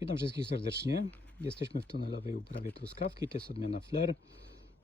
Witam wszystkich serdecznie. Jesteśmy w tunelowej uprawie truskawki. To jest odmiana Flair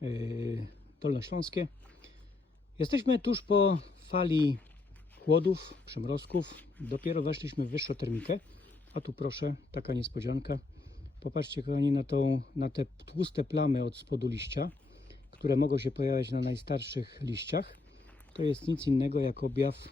yy, dolnośląskie. Jesteśmy tuż po fali chłodów, przymrozków. Dopiero weszliśmy w wyższą termikę. A tu proszę, taka niespodzianka. Popatrzcie kochani na, tą, na te tłuste plamy od spodu liścia, które mogą się pojawiać na najstarszych liściach. To jest nic innego jak objaw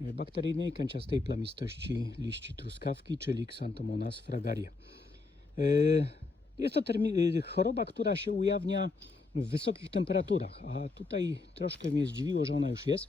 bakteryjnej kanciastej plamistości liści truskawki, czyli Xanthomonas fragaria. Yy, Jest to yy, choroba, która się ujawnia w wysokich temperaturach, a tutaj troszkę mnie zdziwiło, że ona już jest.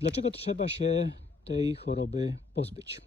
Dlaczego trzeba się tej choroby pozbyć?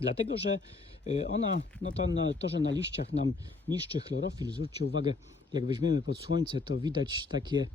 Dlatego, że yy, ona, no to, to, że na liściach nam niszczy chlorofil, zwróćcie uwagę, jak weźmiemy pod słońce, to widać takie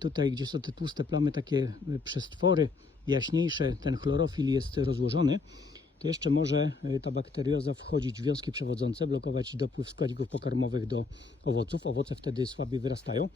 tutaj, gdzie są te tłuste plamy, takie przestwory jaśniejsze, ten chlorofil jest rozłożony, to jeszcze może y, ta bakterioza wchodzić w wiązki przewodzące, blokować dopływ składników pokarmowych do owoców. Owoce wtedy słabiej wyrastają.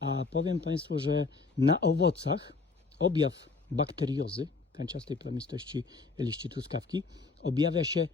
A powiem Państwu, że na owocach objaw bakteriozy, kanciastej plamistości liści truskawki, objawia się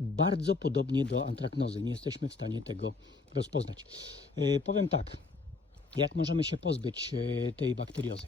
bardzo podobnie do antraknozy. Nie jesteśmy w stanie tego rozpoznać. Y, Powiem tak, jak możemy się pozbyć e, tej bakteriozy?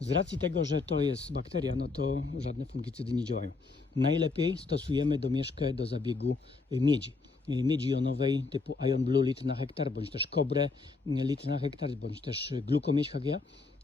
Z racji tego, że to jest bakteria, no to żadne fungicydy nie działają. Najlepiej stosujemy domieszkę do zabiegu miedzi. Miedzi jonowej typu Ion Blue litr na hektar, bądź też Cobre e, litr na hektar, bądź też glukomiedź HGA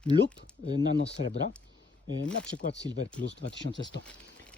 lub nano srebra, e, na przykład Silver Plus 2100.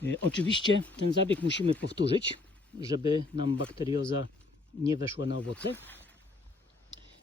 E, Oczywiście ten zabieg musimy powtórzyć, żeby nam bakterioza nie weszła na owoce.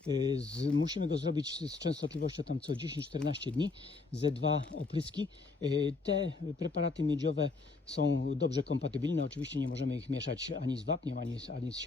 Y, Z, musimy go zrobić z częstotliwością tam co 10-14 dni, ze dwa opryski. Y, Te preparaty miedziowe są dobrze kompatybilne. Oczywiście nie możemy ich mieszać ani z wapniem, ani z, ani z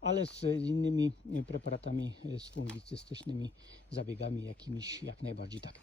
ale z innymi preparatami y, z fungicystycznymi zabiegami jakimiś jak najbardziej tak.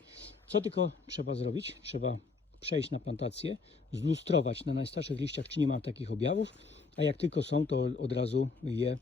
Co tylko trzeba zrobić? Trzeba przejść na plantację, zlustrować na najstarszych liściach, czy nie ma takich objawów, a jak tylko są, to od razu je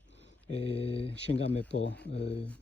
sięgamy po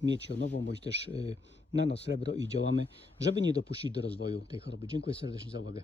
miedź jonową, bądź też y, nano srebro i działamy, żeby nie dopuścić do rozwoju tej choroby. Dziękuję serdecznie za uwagę.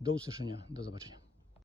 Do usłyszenia, do zobaczenia.